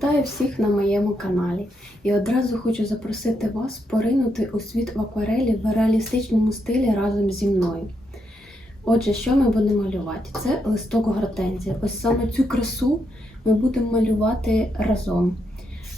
Вітаю всіх на моєму каналі і одразу хочу запросити вас поринути у світ в акварелі в реалістичному стилі разом зі мною. Отже, що ми будемо малювати? Це листок гортензія. Ось саме цю красу ми будемо малювати разом.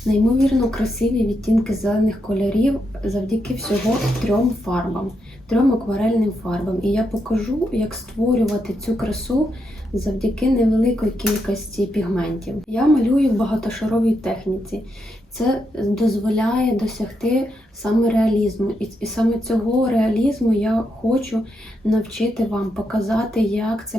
Неймовірно красиві відтінки зелених кольорів завдяки всього трьом фарбам, трьом акварельним фарбам. І я покажу, як створювати цю красу завдяки невеликої кількості пігментів. Я малюю в багатошаровій техніці. Це дозволяє досягти саме реалізму. І, і саме цього реалізму я хочу навчити вам, показати, як це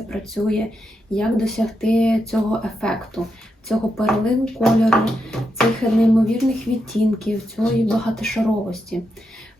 працює, як досягти цього ефекту, цього переливу кольору, цих неймовірних відтінків, цієї багатошаровості.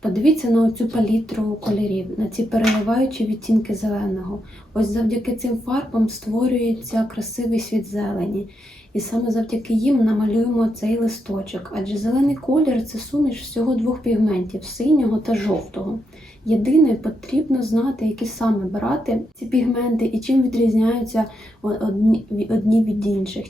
Подивіться на цю палітру кольорів, на ці переливаючі відтінки зеленого. Ось завдяки цим фарбам створюється красивий світ зелені. І саме завдяки їм намалюємо цей листочок. Адже зелений колір це суміш всього двох пігментів синього та жовтого. Єдине, потрібно знати, які саме брати ці пігменти і чим відрізняються одні, від інших,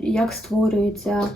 як створюється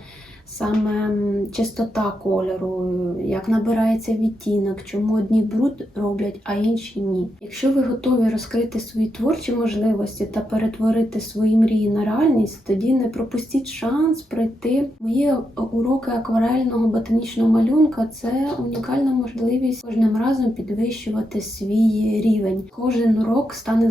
саме чистота кольору, як набирається відтінок, чому одні бруд роблять, а інші ні. Якщо ви готові розкрити свої творчі можливості та перетворити свої мрії на реальність, тоді не пропустіть шанс пройти мої уроки акварельного ботанічного малюнка. Це унікальна можливість кожним разом підвищувати свій рівень. Кожен урок стане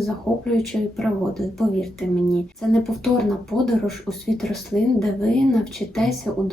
захоплюючою пригодою. Повірте мені, це неповторна подорож у світ рослин, де ви навчитеся у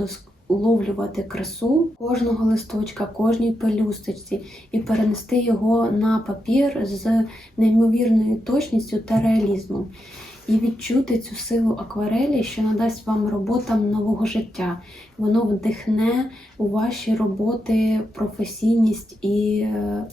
уловлювати красу кожного листочка, кожній пелюсточці і перенести його на папір з неймовірною точністю та реалізмом. І відчути цю силу акварелі, що надасть вам роботам нового життя. Воно вдихне у ваші роботи професійність і е,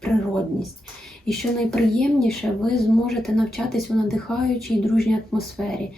природність. І що найприємніше, ви зможете навчатись у надихаючій дружній атмосфері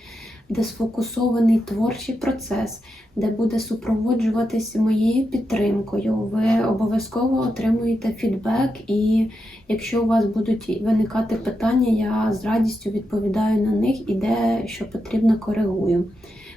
де сфокусований творчий процес, де буде супроводжуватися моєю підтримкою. Ви обов'язково отримуєте фідбек, і якщо у вас будуть виникати питання, я з радістю відповідаю на них і де що потрібно коригую.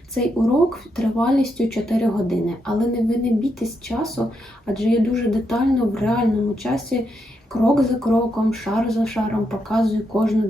Цей урок тривалістю 4 години, але не ви не часу, адже я дуже детально в реальному часі крок за кроком, шар за шаром показую кожну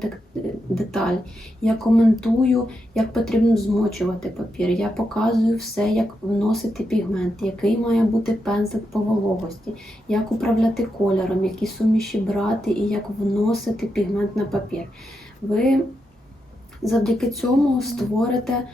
деталь. Я коментую, як потрібно змочувати папір. Я показую все, як вносити пігмент, який має бути пензлик по вологості, як управляти кольором, які суміші брати і як вносити пігмент на папір. Ви завдяки цьому створите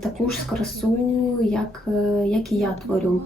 таку ж красу, як, е, як і я творю.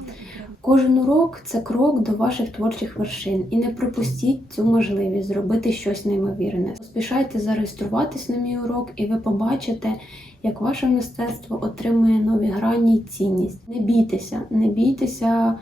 Кожен урок це крок до ваших творчих вершин. І не пропустіть цю можливість зробити щось неймовірне. Поспішайте зареєструватись на мій урок, і ви побачите, як ваше мистецтво отримує нові грані і цінність. Не бійтеся, не бійтеся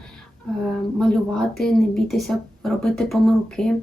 е, малювати, не бійтеся робити помилки,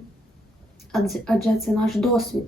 адже це наш досвід.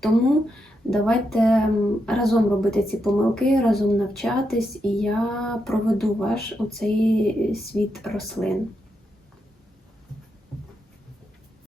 Тому давайте разом робити ці помилки, разом навчатись, і я проведу ваш у цей світ рослин.